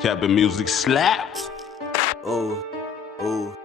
Cabin Musik Slaps. Oh, oh,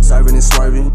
serving and swerving.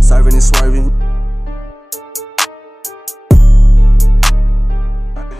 Serving and swerving.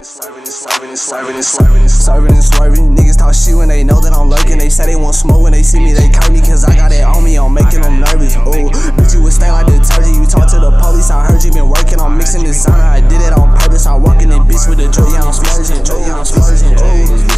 Serving and serving and serving and serving and serving and swerving. Niggas talk shit when they know that I'm lurking. They say they want smoke when they see me, they curve me cause I got it on me. I'm making them nervous. Oh, bitch, you would stay like detergent. You talk to the police, I heard you been working on mixing this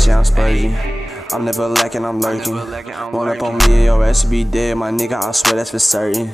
yeah, I'm splurging. I'm never lacking, I'm lurking. Run up on me, your ass be dead, my nigga, I swear that's for certain.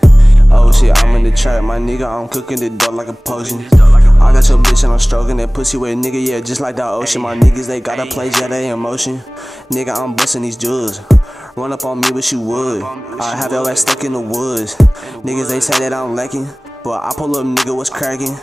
Oh shit, I'm in the trap, my nigga, I'm cooking the dope like a potion. I got your bitch and I'm stroking that pussy with nigga, yeah, just like the ocean. My niggas, they gotta play, yeah, they in motion. Nigga, I'm busting these jewels. Run up on me, wish you would. I have your ass stuck in the woods. Niggas, they say that I'm lacking. But I pull up, nigga, what's cracking?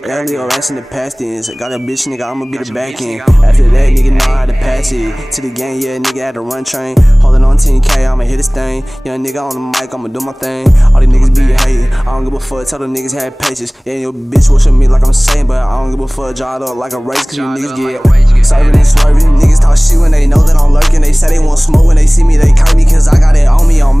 Got a nigga racks in the past tense. Got a bitch, nigga, I'ma be the back end. After that, nigga, know how to pass it. To the game, yeah, nigga, had to run train. Holding on 10K, I'ma hit this thing. Young nigga on the mic, I'ma do my thing. All these niggas be hating. I don't give a fuck, tell the niggas had patience. Yeah, your bitch worship me like I'm saying, but I don't give a fuck, jawed up like a race, cause you niggas get serving and swerving. Niggas talk shit when they know that I'm lurking. They say they want smoke when they see me, they curve me, cause I got it on me. I'm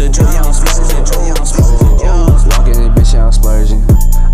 in this bitch with a joy, yeah, I'm splurging. Joy, I'm splurging. Walk in this bitch, yeah, I'm splurging.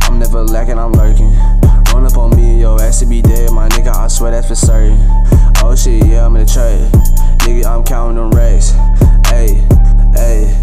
I'm never lacking, I'm lurking. Run up on me and your ass to be dead, my nigga. I swear that's for certain. Oh shit, yeah, I'm in the trap. Nigga, I'm counting them racks. Hey, hey,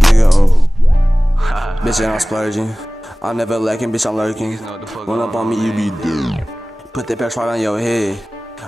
nigga, um. bitch, yeah, I'm splurging. I'm never lacking, bitch, I'm lurking. Run up on me, you be dead. Put that patch right on your head.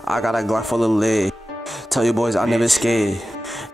I got a Glock full of lead. Tell you boys I never scared.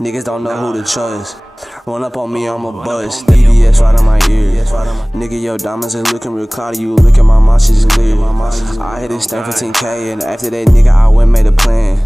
Niggas don't know who to trust. Run up on me, I'm a bust. VVS right on my ear. Nigga, your diamonds ain't looking real cloudy. You look at my mouth, she's clear. I hit this thing for 10K, and after that, nigga, I went made a plan.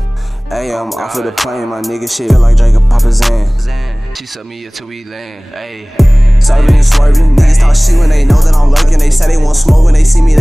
Hey, I'm off of the plane, my nigga shit feel like Drake or Papa Zan. She suck me up till we land. Ayy. Serving and swerving, niggas talk shit when they know that I'm lurking. They say they want smoke when they see me,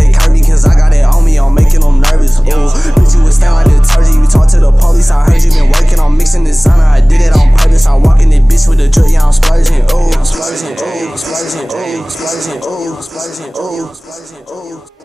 bitch with a drip, yeah, I'm splurging. Ooh, I'm splurging, ooh, splurging, ooh, splurging, ooh, splurging, ooh, splurging, ooh.